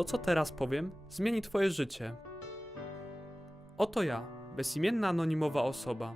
To, co teraz powiem, zmieni Twoje życie. Oto ja, bezimienna anonimowa osoba.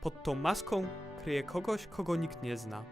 Pod tą maską kryje kogoś, kogo nikt nie zna.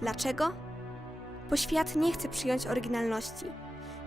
Dlaczego? Bo świat nie chce przyjąć oryginalności.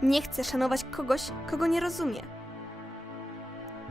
Nie chce szanować kogoś, kogo nie rozumie.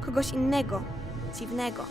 Kogoś innego, dziwnego.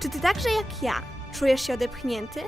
Czy ty także jak ja czujesz się odepchnięty?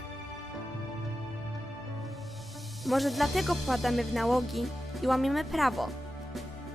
Może dlatego wpadamy w nałogi i łamiemy prawo.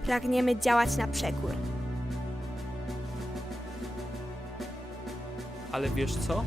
Pragniemy działać na przekór. Ale wiesz co?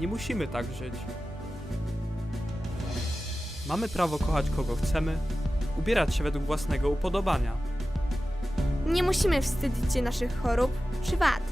Nie musimy tak żyć. Mamy prawo kochać kogo chcemy, ubierać się według własnego upodobania. Nie musimy wstydzić się naszych chorób czy wad.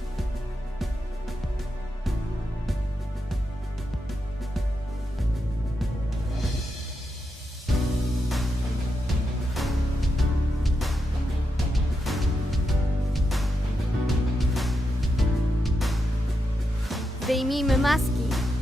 Wyjmijmy maski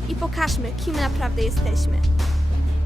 i pokażmy, kim naprawdę jesteśmy.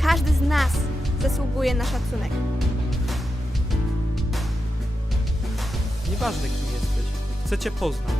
Każdy z nas zasługuje na szacunek. Nieważne kim jesteś, chcę cię poznać.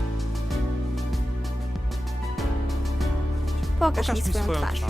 Pokaż, Pokaż mi swoją twarz.